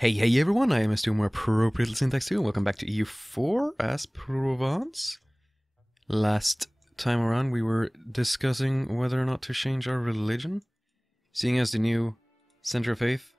Hey, hey everyone, I am Stu more appropriate SyntaxTwo and welcome back to EU4 as Provence. Last time around we were discussing whether or not to change our religion, seeing as the new Center of Faith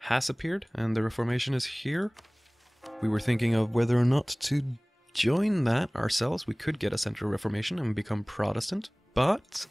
has appeared and the Reformation is here. We were thinking of whether or not to join that ourselves. We could get a Center of Reformation and become Protestant, but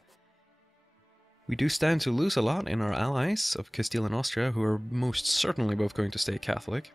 we do stand to lose a lot in our allies of Castile and Austria, who are most certainly both going to stay Catholic.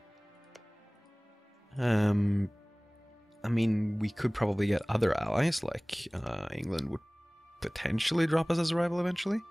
Um, I mean, we could probably get other allies, like uh, England would potentially drop us as a rival eventually.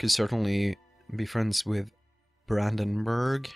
Could certainly be friends with Brandenburg.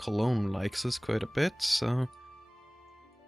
Cologne likes us quite a bit, so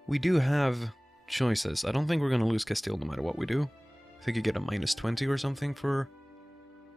we do have choices. I don't think we're going to lose Castile no matter what we do. I think you get a minus 20 or something for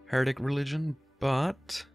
heretic religion, but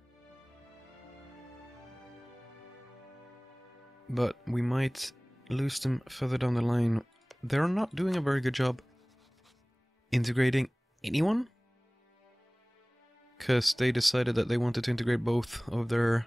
but we might lose them further down the line. They're not doing a very good job integrating anyone because they decided that they wanted to integrate both of their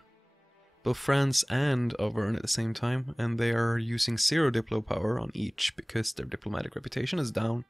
both France and Auvergne at the same time, and they are using zero diplo power on each because their diplomatic reputation is down.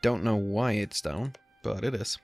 Don't know why it's down, but it is.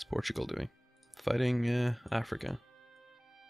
What's Portugal doing? Fighting uh, Africa.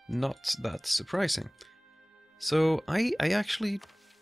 Not that surprising. So I, I actually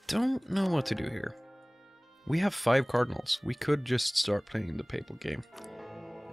don't know what to do here. We have five cardinals. We could just start playing the papal game.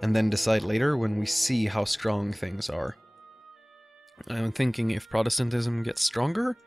And then decide later when we see how strong things are. I'm thinking if Protestantism gets stronger,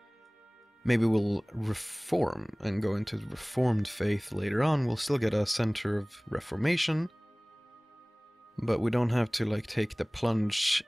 maybe we'll reform and go into the Reformed faith later on. We'll still get a center of Reformation, but we don't have to like take the plunge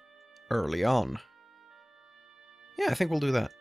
early on. Yeah, I think we'll do that.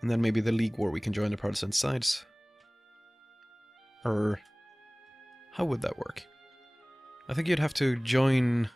And then maybe the League War we can join the Protestant sides. Or how would that work? I think you'd have to join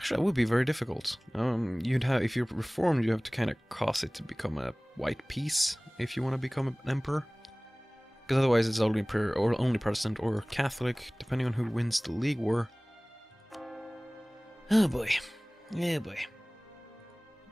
Actually, that would be very difficult. Um, you'd have if you're reformed, you have to kind of cause it to become a white peace if you want to become an emperor. Because otherwise, it's only or only Protestant or Catholic, depending on who wins the league war. Oh boy, yeah boy.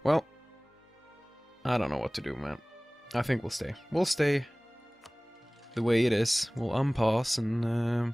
Well, I don't know what to do, man. I think we'll stay. We'll stay the way it is. We'll unpause and. Uh,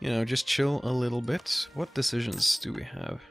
you know, just chill a little bit. What decisions do we have?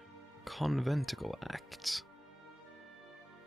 Conventicle Act.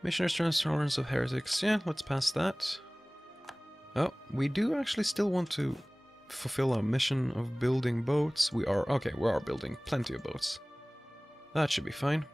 Missioners' Tolerance of Heretics. Yeah, let's pass that. Oh, we do actually still want to fulfill our mission of building boats. We are, okay, we are building plenty of boats. That should be fine.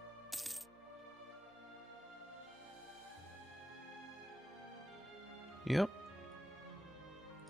Yep,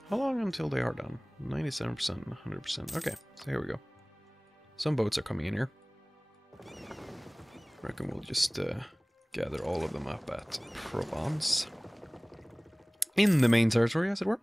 how long until they are done? 97%, 100%. Okay, so here we go. Some boats are coming in here. I reckon we'll just uh, gather all of them up at Provence. In the main territory, as it were.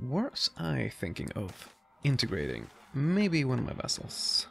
Was I thinking of integrating maybe one of my vessels?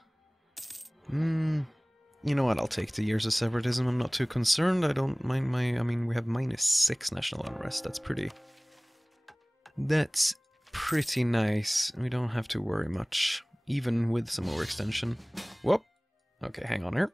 Hmm, you know what, I'll take the years of separatism. I'm not too concerned. I don't mind my... I mean, we have minus six national unrest. That's pretty... That's pretty nice. We don't have to worry much, even with some overextension. Whoop! Okay, hang on here.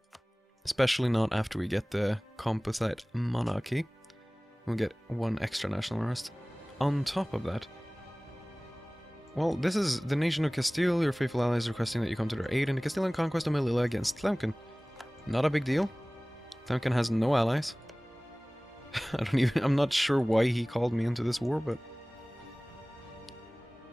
Especially not after we get the composite monarchy. We'll get one extra national unrest. On top of that, well, this is the nation of Castile. Your faithful allies requesting that you come to their aid in the Castilian conquest of Melilla against Tlemcen. Not a big deal. Duncan has no allies. I don't even... I'm not sure why he called me into this war, but...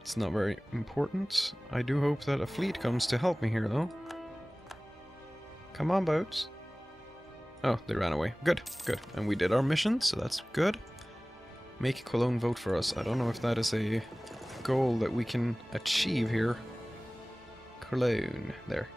It's not very important. I do hope that a fleet comes to help me here, though. Come on, boats. Oh, they ran away. Good, good. And we did our mission, so that's good. Make Cologne vote for us. I don't know if that is a goal that we can achieve here. Cologne. There.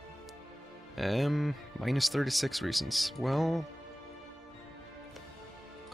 Um, minus 36 reasons. Well,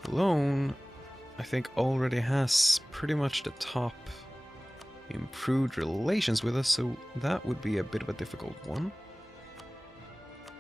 Cologne, I think, already has pretty much the top improved relations with us, so that would be a bit of a difficult one.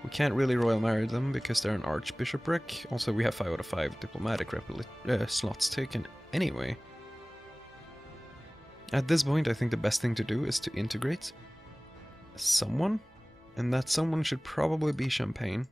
We can't really royal marry them because they're an archbishopric. Also, we have 5 out of 5 diplomatic uh, slots taken anyway. At this point, I think the best thing to do is to integrate someone And that someone should probably be Champagne.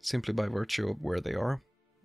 Simply by virtue of where they are.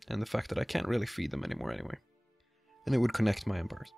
And the fact that I can't really feed them anymore anyway. And it would connect my empires.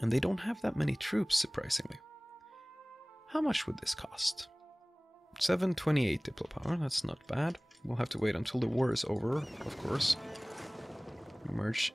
And they don't have that many troops, surprisingly. How much would this cost? 728 Diplo power, that's not bad. We'll have to wait until the war is over, of course. Merge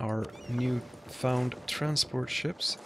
our new found transport ships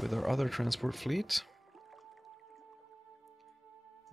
with our other transport fleet.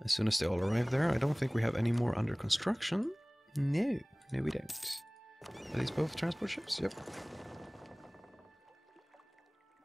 As soon as they all arrive there, I don't think we have any more under construction. No, no we don't. Are these both transport ships? Yep.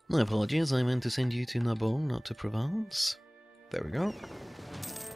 My apologies, I meant to send you to Narbonne, not to Provence. There we go.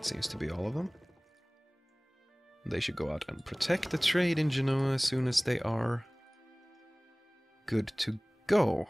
Seems to be all of them. They should go out and protect the trade in Genoa as soon as they are good to go.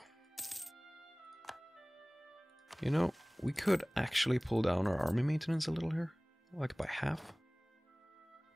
You know, we could actually pull down our army maintenance a little here, like by half.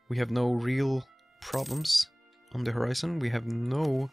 We have no real problems on the horizon. We have no...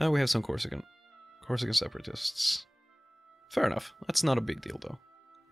Uh, we have some Corsican. Corsican separatists. Fair enough. That's not a big deal, though.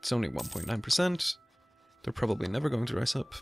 It's only 1.9%. They're probably never going to rise up.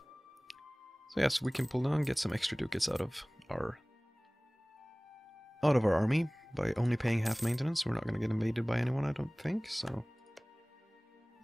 So yes, we can pull down, get some extra ducats out of our out of our army by only paying half maintenance. We're not going to get invaded by anyone, I don't think, so...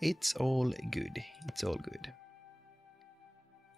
It's all good. It's all good.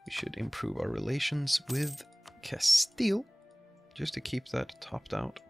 We should improve our relations with Castile, just to keep that topped out.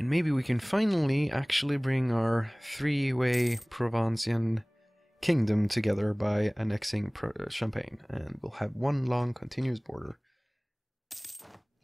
And maybe we can finally actually bring our three-way Provencian kingdom together by annexing Pro uh, Champagne, and we'll have one long continuous border,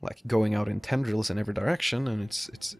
like going out in tendrils in every direction, and it's it's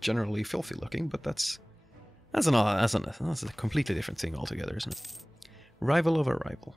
generally filthy looking, but that's that's an that's, an, that's a completely different thing altogether, isn't it? Rival of a rival.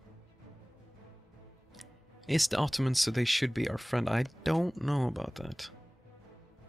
Is the Ottomans so they should be our friend? I don't know about that.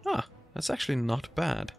Ah, that's actually not bad.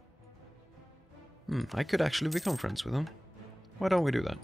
Hmm, I could actually become friends with them. Why don't we do that?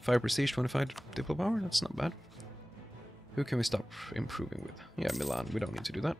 5 prestige, 25 diplo power, that's not bad. Who can we stop improving with? Yeah, Milan, we don't need to do that.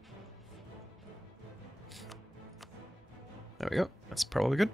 There we go, that's probably good.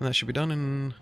And that should be done in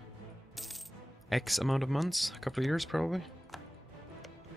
X amount of months, a couple of years probably.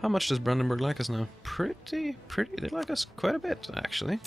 How much does Brandenburg like us now? Pretty, pretty, they like us quite a bit, actually.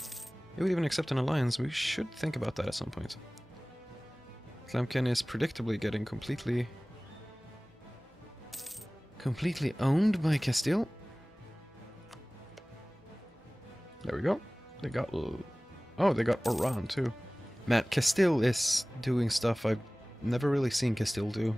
They would even accept an alliance, we should think about that at some point. Tlemcen is predictably getting completely... completely owned by Castile. There we go. They got... Oh, they got Oran too. Matt, Castile is doing stuff I've never really seen Castile do.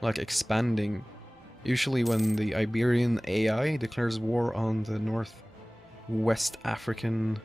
Like expanding. Usually when the Iberian AI declares war on the North West African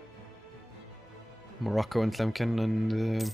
Morocco and Tlemcen and uh,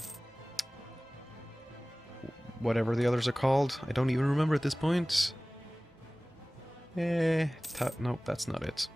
whatever the others are called. I don't even remember at this point. Eh, nope, that's not it.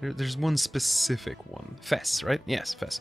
There, there's one specific one. Fes, right? Yes, Fes.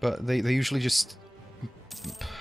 But they, they usually just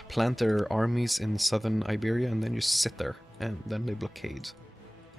plant their armies in southern Iberia and then just sit there. And then they blockade.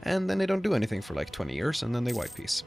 And then they don't do anything for like 20 years and then they white peace.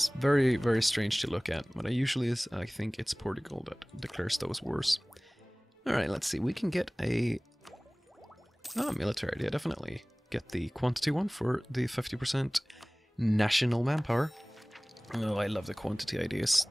It's very, very strange to look at, but I usually is, I think it's Portugal that declares those wars. Alright, let's see. We can get a... Oh, military idea, definitely. Get the quantity one for the 50% national manpower. Oh, I love the quantity ideas.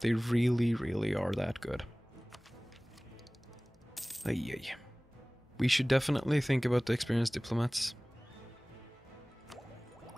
They really, really are that good. Ay, ay. We should definitely think about the experienced diplomats.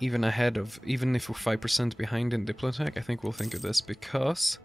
Even ahead of, even if we're 5% behind in Diplotech, I think we'll think of this because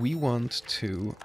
we want to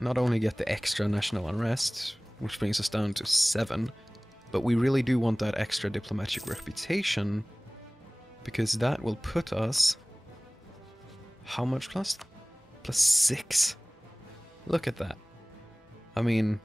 not only get the extra national unrest, which brings us down to 7, but we really do want that extra diplomatic reputation, because that will put us... How much plus? Plus 6. Look at that. I mean,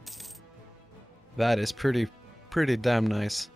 that is pretty, pretty damn nice.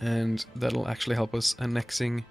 And that'll actually help us annexing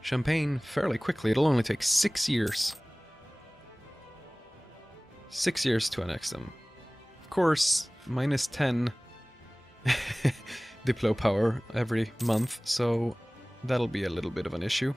Champagne fairly quickly. It'll only take six years Six years to annex them. Of course, minus 10 Diplo power every month, so that'll be a little bit of an issue.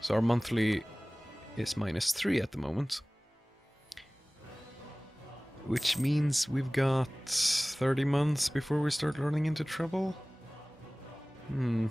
So our monthly is minus 3 at the moment. Which means we've got 30 months before we start running into trouble? Hmm.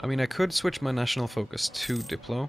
I mean, I could switch my national focus to Diplo.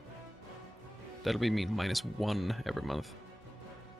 That'll be mean minus one every month.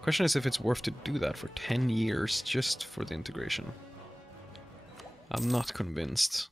Question is if it's worth to do that for 10 years just for the integration. I'm not convinced.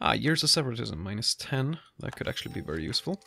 Ah, Years of Separatism, minus 10. That could actually be very useful.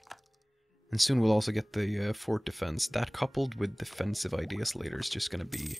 And soon we'll also get the uh, fort defense. That coupled with defensive ideas later is just gonna be...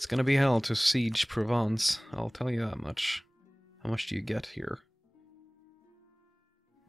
It's gonna be hell to siege Provence, I'll tell you that much. How much do you get here?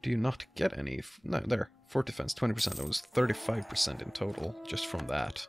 Do you not get any? no, there. Fort defense, 20%. That was 35% in total, just from that.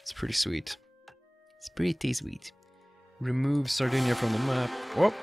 It's pretty sweet. It's pretty sweet. Remove Sardinia from the map. Whoop!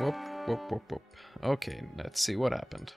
Whoop, whoop, whoop, whoop. Okay, let's see what happened.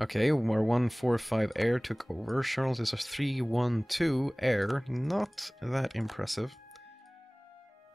Okay, our 145 heir took over. Charles is a 312 heir. Not that impressive.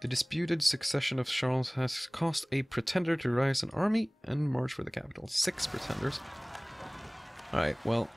The disputed succession of Charles has caused a pretender to rise an army and march for the capital. Six pretenders. Alright, well,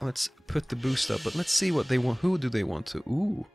let's put the boost up, but let's see what they want. Who do they want to? Ooh.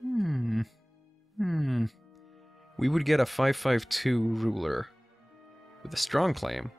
Hmm. Hmm. We would get a 552 ruler with a strong claim.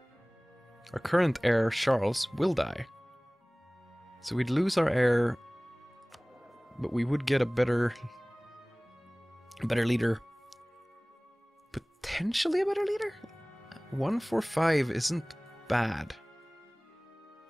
Our current heir, Charles, will die. So we'd lose our heir, but we would get a better, a better leader. Potentially a better leader? 145 isn't bad.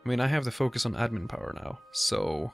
I mean, I have the focus on admin power now, so...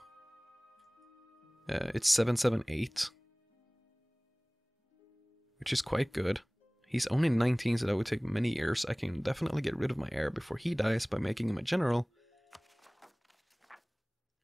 Uh, it's 778. Which is quite good. He's only 19, so that would take many years. I can definitely get rid of my heir before he dies by making him a general.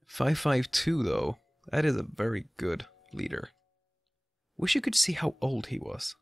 552, though. That is a very good leader. Wish you could see how old he was.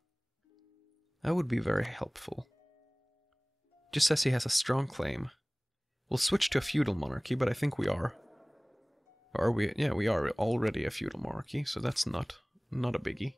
That would be very helpful. Just says he has a strong claim. We'll switch to a feudal monarchy, but I think we are. Are we? Yeah, we are already a feudal monarchy, so that's not not a biggie.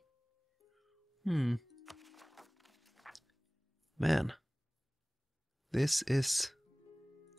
Hmm. Man. This is...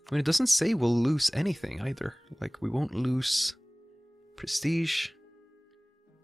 I mean, it doesn't say we'll lose anything either. Like, we won't lose prestige.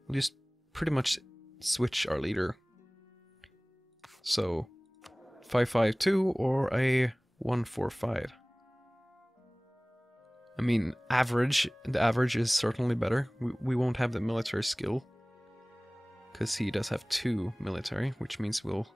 We'll just pretty much switch our leader. So, 552 or a 145. I mean, average, the average is certainly better. We, we won't have the military skill. Because he does have two military, which means we'll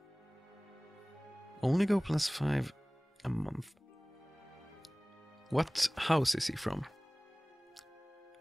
only go plus five a month. What house is he from?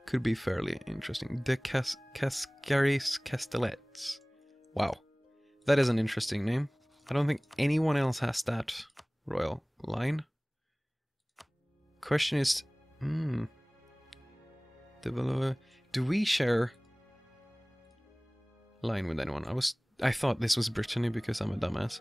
Could be fairly interesting. De Cas Cascaris Castellets. Wow. That is an interesting name. I don't think anyone else has that royal line. Question is, hmm, do we share line with anyone? I was, I thought this was Brittany because I'm a dumbass.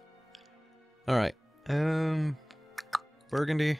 Alright. Um, Burgundy.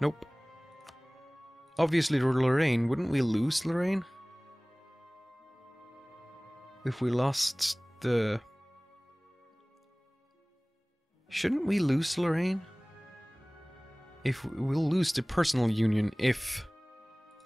Nope. Obviously Lorraine. Wouldn't we lose Lorraine? If we lost the... Shouldn't we lose Lorraine? If we'll lose the personal union if...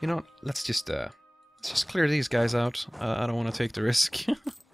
You know, let's just, uh... Let's just clear these guys out. Uh, I don't want to take the risk.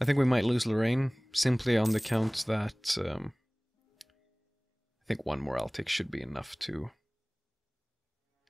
I think we might lose Lorraine, simply on the count that um, I think one more Altic should be enough to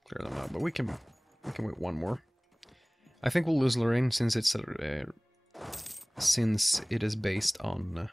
clear them out, but we can we can wait one more. I think we'll lose Lorraine since it's uh, since it is based on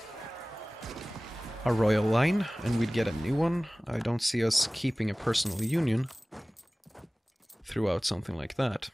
uh, a royal line, and we'd get a new one. I don't see us keeping a personal union throughout something like that.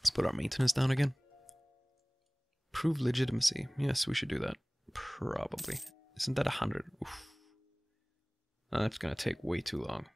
Let's put our maintenance down again. Prove legitimacy. Yes, we should do that. Probably. Isn't that a hundred? That's gonna take way too long.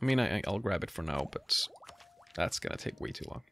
I mean, I, I'll grab it for now, but that's gonna take way too long.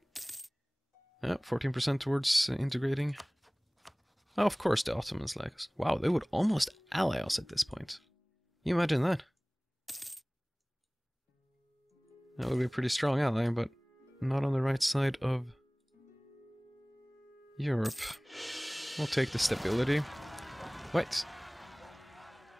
14% towards integrating. Oh, of course the Ottomans like us. Wow, they would almost ally us at this point. Can you imagine that? That would be a pretty strong ally, but not on the right side of Europe. We'll take the stability. Wait.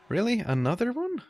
Really? Another one?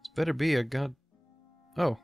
It's better be a god... Oh.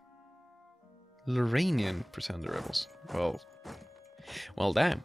Lorrainian pretender rebels. Well. Well, damn.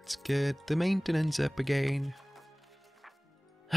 Let's get the maintenance up again.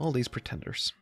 All these pretenders.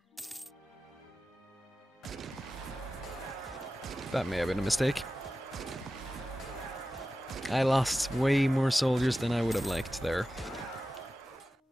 That may have been a mistake. I lost way more soldiers than I would have liked there.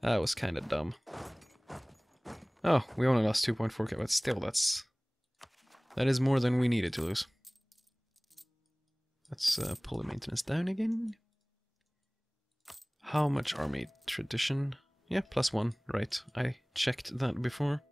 That was kind of dumb. Oh, we only lost 2.4k, but still, that's... That is more than we needed to lose. Let's uh, pull the maintenance down again. How much army tradition? Yeah, plus one, right. I checked that before.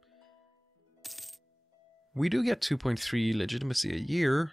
We do get 2.3 legitimacy a year.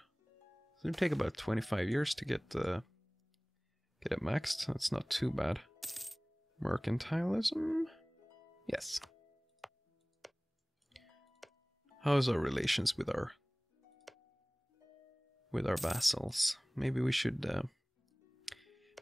It'll take about 25 years to get uh, get it maxed. That's not too bad. Mercantilism? Yes. How's our relations with our with our vassals? Maybe we should uh,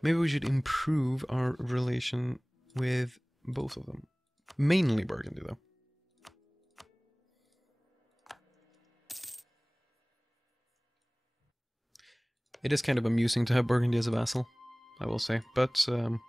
maybe we should improve our relation with both of them. Mainly Burgundy though. It is kind of amusing to have Burgundy as a vassal, I will say, but um,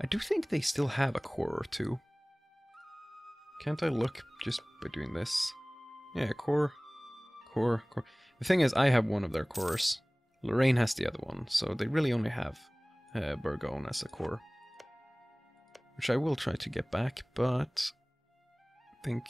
I do think they still have a core or two. Can't I look just by doing this? Yeah, core, core, core. The thing is, I have one of their cores. Lorraine has the other one, so they really only have uh, Burgoyne as a core. Which I will try to get back, but I think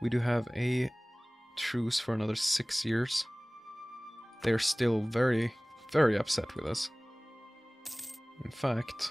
we do have a truce for another six years. They're still very, very upset with us. In fact,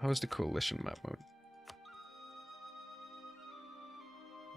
how is the coalition map mode?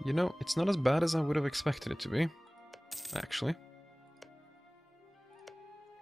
You know, it's not as bad as I would have expected it to be, actually.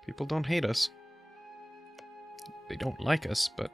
People don't hate us. They don't like us, but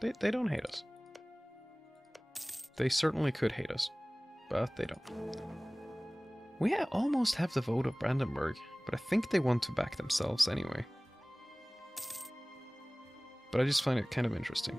they, they don't hate us. They certainly could hate us but they don't. We almost have the vote of Brandenburg, but I think they want to back themselves anyway. But I just find it kind of interesting.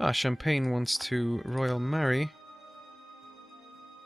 Ah, Champagne wants to royal marry.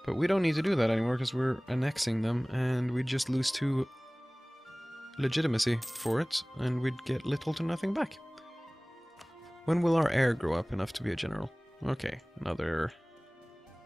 But we don't need to do that anymore because we're annexing them and we just lose two legitimacy for it and we'd get little to nothing back. When will our heir grow up enough to be a general? Okay, another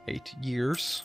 eight years.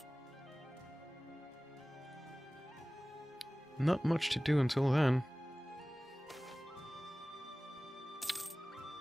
Not much to do until then.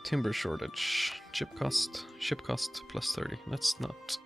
Timber shortage. Ship cost. Ship cost plus 30. That's not...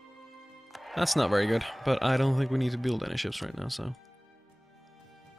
That's not very good, but I don't think we need to build any ships right now, so...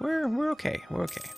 We're, we're okay, we're okay.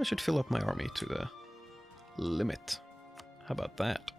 I should fill up my army to the limit. How about that?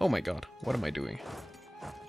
Oh my god, what am I doing?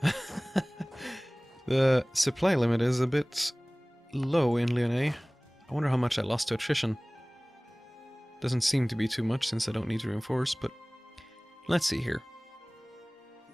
the supply limit is a bit low in Lyonnais. I wonder how much I lost to attrition. Doesn't seem to be too much since I don't need to reinforce, but let's see here.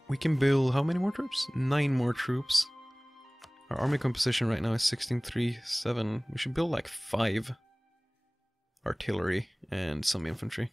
We can build how many more troops? Nine more troops. Our army composition right now is 1637. We should build like five artillery and some infantry.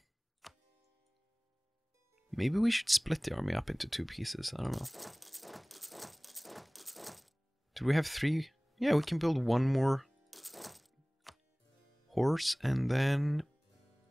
Maybe we should split the army up into two pieces. I don't know. Do we have three? Yeah, we can build one more horse and then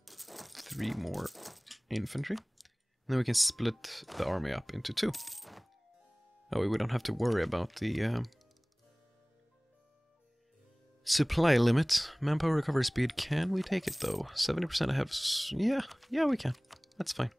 three more infantry. And then we can split the army up into two. That way we don't have to worry about the uh, supply limit. Manpower recovery speed, can we take it though? 70% I have... Yeah, yeah we can. That's fine.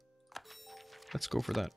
Let's go for that.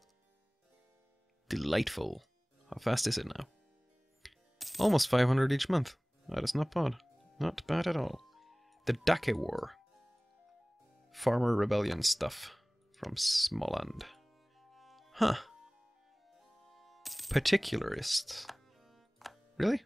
Delightful. How fast is it now? Almost 500 each month. That is not bad. Not bad at all. The Dacke War. Farmer Rebellion stuff from Småland. Huh. Particularist. Really?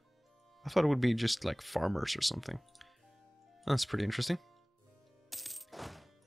I thought it would be just like farmers or something. That's pretty interesting.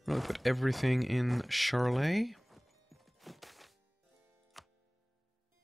Really put everything in Charolais.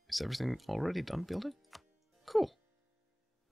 Is everything already done building?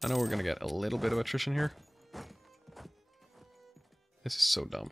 I know we're gonna get a little bit of attrition here. This is so dumb.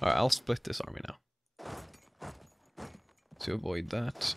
Alright, I'll split this army now. To avoid that.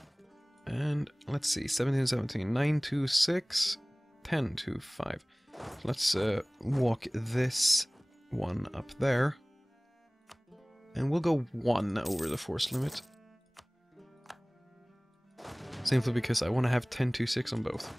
And let's see, 17, 17, 9 to 6, 10 to 5. Let's uh, walk this one up there. And we'll go 1 over the force limit. Simply because I want to have 10 to 6 on both.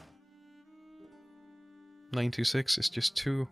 9 to 6 is just too,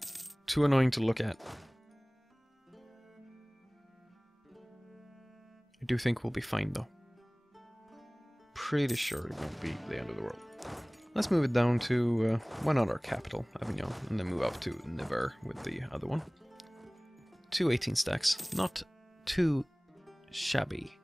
too annoying to look at. I do think we'll be fine though. Pretty sure it won't be the end of the world. Let's move it down to, uh, why not our capital, Avignon, and then move up to Nevers with the other one. Two 18 stacks, not too shabby.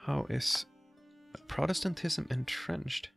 How is Protestantism entrenched?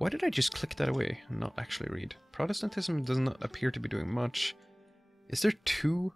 Why did I just click that away and not actually read? Protestantism does not appear to be doing much. Is there two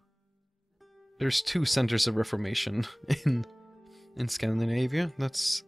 there's two centers of reformation in in Scandinavia. That's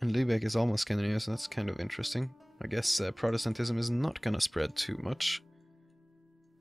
and Lübeck is almost Scandinavia, so that's kind of interesting. I guess uh, Protestantism is not gonna spread too much.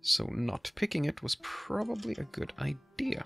So not picking it was probably a good idea.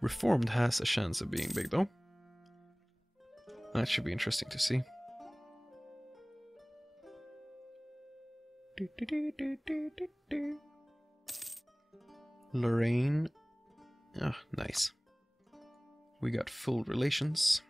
Reformed has a chance of being big though. That should be interesting to see. Do, do, do, Lorraine. Ah, nice. We got full relations.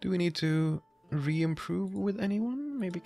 Do we need to re-improve with anyone? Maybe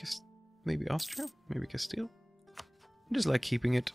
maybe Austria? Maybe Castile? I just like keeping it,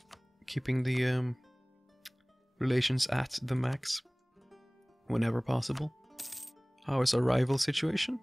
keeping the um, relations at the max whenever possible. How is our rival situation?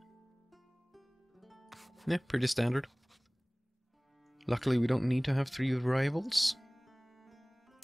Yeah, pretty standard. Luckily we don't need to have three rivals.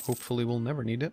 Hopefully we'll never need it.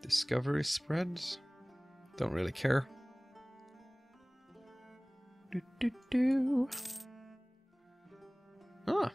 Discovery spreads. Don't really care. Do, do, do. Ah.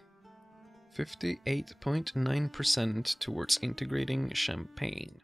58.9% towards integrating Champagne.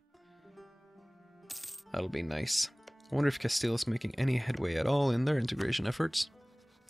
That'll be nice. I wonder if Castile is making any headway at all in their integration efforts.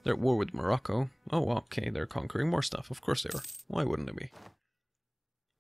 They're at war with Morocco. Oh, okay, they're conquering more stuff. Of course they are. Why wouldn't they be?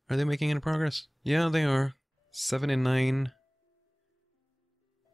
Are they making any progress? Yeah, they are. 79.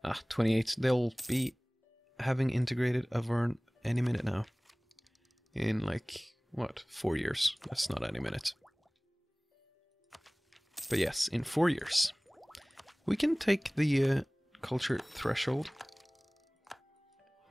Ah, 28. They'll be having integrated Auvergne any minute now. In like, what, four years. That's not any minute. But yes, in four years. We can take the uh, culture threshold.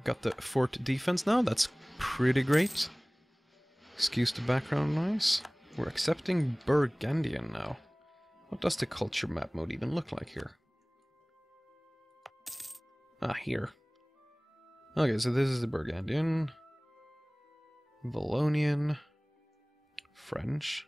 Got the fort defense now, that's pretty great. Excuse the background noise. We're accepting Burgundian now. What does the culture map mode even look like here? Ah, here. Okay, so this is the Burgundian. Wallonian. French.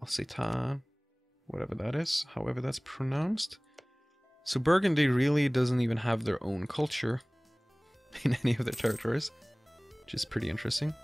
Occitan. Whatever that is, however that's pronounced. So Burgundy really doesn't even have their own culture in any of their territories, which is pretty interesting.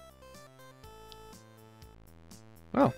Well,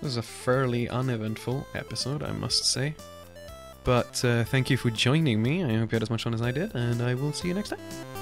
this is a fairly uneventful episode, I must say. But uh, thank you for joining me. I hope you had as much fun as I did, and I will see you next time.